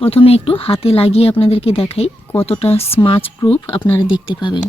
প্রথমে একটু হাতে লাগিয়ে আপনাদেরকে দেখাই কতটা স্মাচ প্রুফ আপনারা দেখতে পাবেন।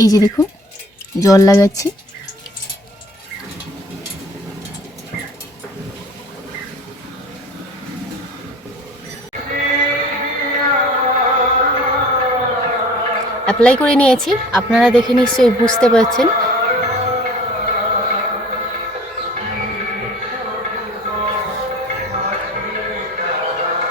এই যে দেখুন, জল লাগাচ্ছি। অ্যাপ্লাই করে নিয়েছি। আপনারা দেখে নিশ্চয়ই বুঝতে পারছেন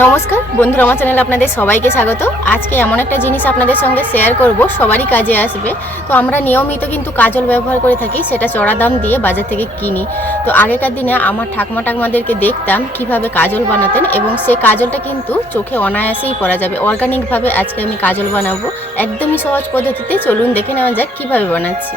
নমস্কার, বন্ধুরা, আমার চ্যানেলে আপনাদের সবাইকে স্বাগত। আজকে এমন একটা জিনিস আপনাদের সঙ্গে শেয়ার করব, সবারই কাজে আসবে। তো আমরা নিয়মিত কিন্তু কাজল ব্যবহার করে থাকি, সেটা চড়া দাম দিয়ে বাজার থেকে কিনি। তো আগেকার দিনে আমার ঠাকমা টাকমাদেরকে দেখতাম কীভাবে কাজল বানাতেন এবং সে কাজলটা কিন্তু চোখে অনায়াসেই পরা যাবে। অর্গানিকভাবে আজকে আমি কাজল বানাবো। একদমই সহজ পদ্ধতিতে চলুন দেখে নেওয়া যাক কীভাবে বানাচ্ছি।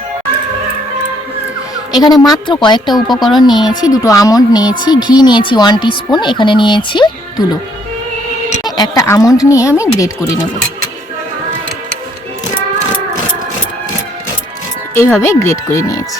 এখানে মাত্র কয়েকটা উপকরণ নিয়েছি, দুটো আমন্ড নিয়েছি, ঘি নিয়েছি ওয়ান স্পুন এখানে নিয়েছি তুলো। একটা আমন্ড নিয়ে আমি গ্রেট করে নেব। এইভাবে গ্রেট করে নিয়েছি।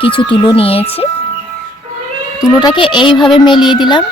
কিছু তুলো নিয়েছি। তুলোটাকে এইভাবে মেলিয়ে দিলাম।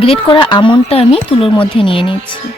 গ্রেট করা আমন্ডটা আমি তুলোর মধ্যে নিয়ে নিচ্ছি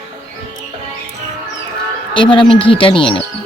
এবার আমি ঘিটা নিয়ে নেব।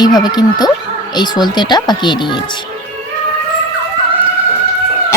এইভাবে কিন্তু এই সলতেটা পাকিয়ে নিয়েছি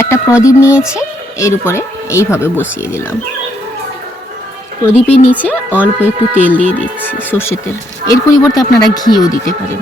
একটা প্রদীপ নিয়েছি, এর উপরে এইভাবে বসিয়ে দিলাম। প্রদীপের নিচে অল্প একটু তেল দিয়ে দিচ্ছি, সর্ষের তেল। এর পরিবর্তে আপনারা ঘিও দিতে পারেন।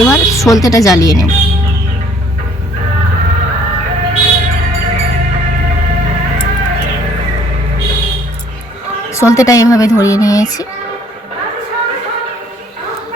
এবার সলতেটা জ্বালিয়ে নেব। সলতেটা এভাবে ধরিয়ে নিয়েছি।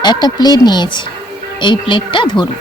একটা প্লেট নিয়েছি। এই প্লেটটা ধরুন।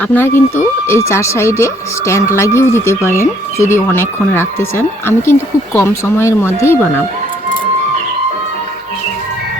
আপনারা কিন্তু এই চার সাইডে স্ট্যান্ড লাগিয়েও দিতে পারেন, যদি অনেকক্ষণ রাখতে চান। আমি কিন্তু খুব কম সময়ের মধ্যেই বানাবো।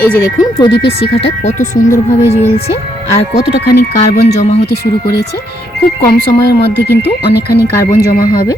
এই যে দেখুন, প্রদীপের শিখাটা কত সুন্দরভাবে জ্বলছে আর কতটাখানি কার্বন জমা হতে শুরু করেছে। খুব কম সময়ের মধ্যে কিন্তু অনেকখানি কার্বন জমা হবে।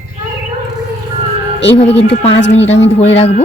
এইভাবে কিন্তু পাঁচ মিনিট আমি ধরে রাখব।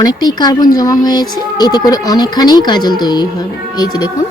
অনেকটাই কার্বন জমা হয়েছে, এতে করে অনেকখানেই কাজল তৈরি হবে। এই যে দেখুন।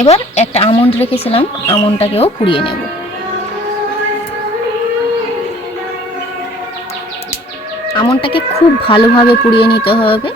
এবার একটা আমন্ড রেখেছিলাম, আমন্ডটাকেও পুড়িয়ে নেব। আমনটাকে খুব ভালোভাবে পুড়িয়ে নিতে হবে।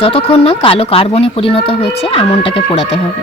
যতক্ষণ না কালো কার্বনে পরিণত হয়েছে আমনটাকে পোড়াতে হবে।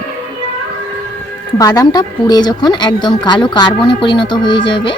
বাদামটা পুড়ে যখন একদম কালো কার্বনে পরিণত হয়ে যাবে,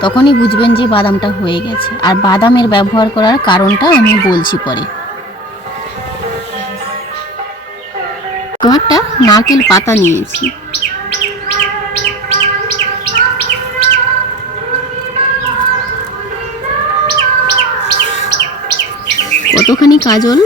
তখনই বুঝবেন যে বাদামটা হয়ে গেছে। আর বাদামের ব্যবহার করার কারণটা আমি বলছি পরে। কয়েকটা নারকেল পাতা নিয়েছি। কতখানি কাজল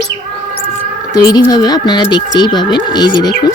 তৈরি হবে আপনারা দেখতেই পাবেন। এই যে দেখুন,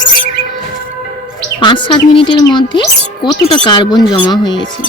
পাঁচ সাত মিনিটের মধ্যে কতটা কার্বন জমা হয়েছে।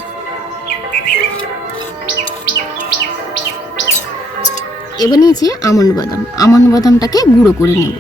এবার নিয়েছি আমন্ড বাদাম। আমন্ড বাদামটাকে গুঁড়ো করে নেব।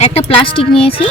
একটা প্লাস্টিক নিয়েছি।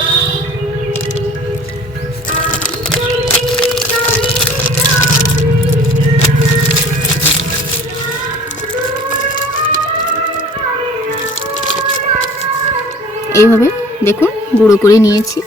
এইভাবে দেখুন, গুঁড়ো করে নিয়েছি।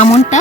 আমনটা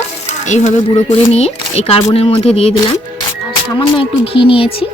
এইভাবে গুঁড়ো করে নিয়ে এই কার্বনের মধ্যে দিয়ে দিলাম। আর সামান্য একটু ঘি নিয়েছি।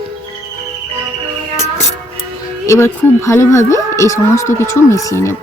এবার খুব ভালোভাবে এই সমস্ত কিছু মিশিয়ে নেব।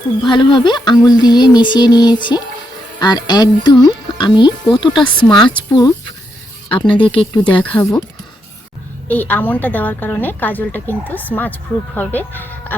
খুব ভালোভাবে আঙুল দিয়ে মিশিয়ে নিয়েছি। আর একদম আমি কতটা স্মাচ প্রুফ আপনাদেরকে একটু দেখাবো। এই আমনটা দেওয়ার কারণে কাজলটা কিন্তু স্মাচ প্রুফ হবে।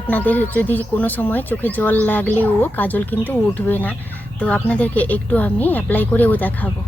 আপনাদের যদি কোনো সময় চোখে জল লাগলেও কাজল কিন্তু উঠবে না। তো আপনাদেরকে একটু আমি অ্যাপ্লাই করেও দেখাবো।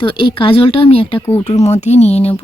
তো এই কাজলটা আমি একটা কৌটোর মধ্যে নিয়ে নেব।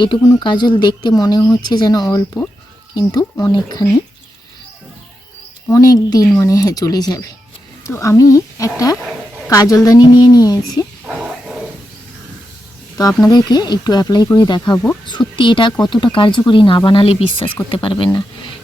এইটুকুনো কাজল দেখতে মনে হচ্ছে যেন অল্প, কিন্তু অনেকখানি, অনেক দিন মানে হ্যাঁ চলে যাবে। তো আমি একটা কাজলদানি নিয়ে নিয়েছি। তো আপনাদেরকে একটু অ্যাপ্লাই করে দেখাবো। সত্যি এটা কতটা কার্যকরী না বানালে বিশ্বাস করতে পারবেন না।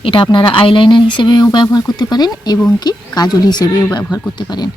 এটা আপনারা আইলাইনার হিসেবেও ব্যবহার করতে পারেন এবং কি কাজল হিসেবেও ব্যবহার করতে পারেন।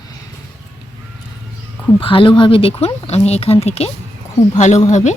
খুব ভালোভাবে দেখুন, আমি এখান থেকে খুব ভালোভাবে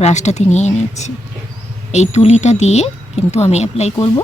ব্রাশটাতে নিয়ে নিচ্ছি। এই তুলিটা দিয়ে কিন্তু আমি অ্যাপ্লাই করব।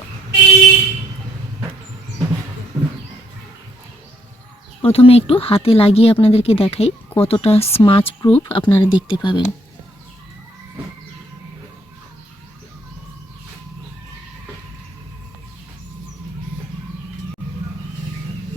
প্রথমে একটু হাতে লাগিয়ে আপনাদেরকে দেখাই কতটা স্মাচ প্রুফ আপনারা দেখতে পাবেন।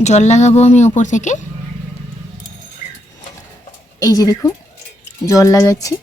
জল লাগাবো আমি ওপর থেকে। এই যে দেখুন, জল লাগাচ্ছি।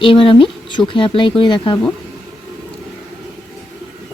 এবার আমি চোখে অ্যাপ্লাই করে দেখাবো।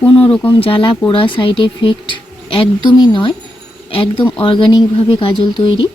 কোনো রকম জ্বালা পোড়া সাইড এফেক্ট একদমই নয়, একদম অর্গানিকভাবে কাজল তৈরি।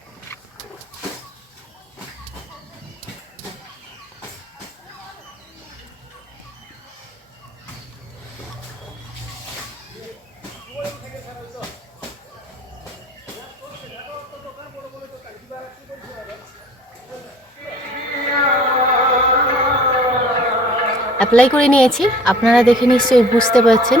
অ্যাপ্লাই করে নিয়েছি। আপনারা দেখে নিশ্চয়ই বুঝতে পারছেন।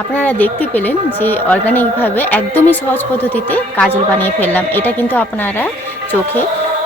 আপনারা দেখতে পেলেন যে অর্গানিকভাবে একদমই সহজ পদ্ধতিতে কাজল বানিয়ে ফেললাম। এটা কিন্তু আপনারা চোখে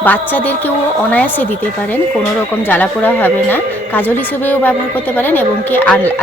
বাচ্চাদেরকেও অনায়াসে দিতে পারেন। কোনো রকম জ্বালা পোড়া হবে না। কাজল হিসেবেও ব্যবহার করতে পারেন এবং কি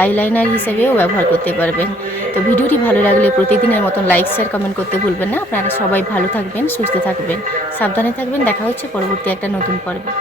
আইলাইনার হিসেবেও ব্যবহার করতে পারবেন। তো ভিডিওটি ভালো লাগলে প্রতিদিনের মতন লাইক শেয়ার কমেন্ট করতে ভুলবেন না। আপনারা সবাই ভালো থাকবেন, সুস্থ থাকবেন, সাবধানে থাকবেন। দেখা হচ্ছে পরবর্তী একটা নতুন পর্বে।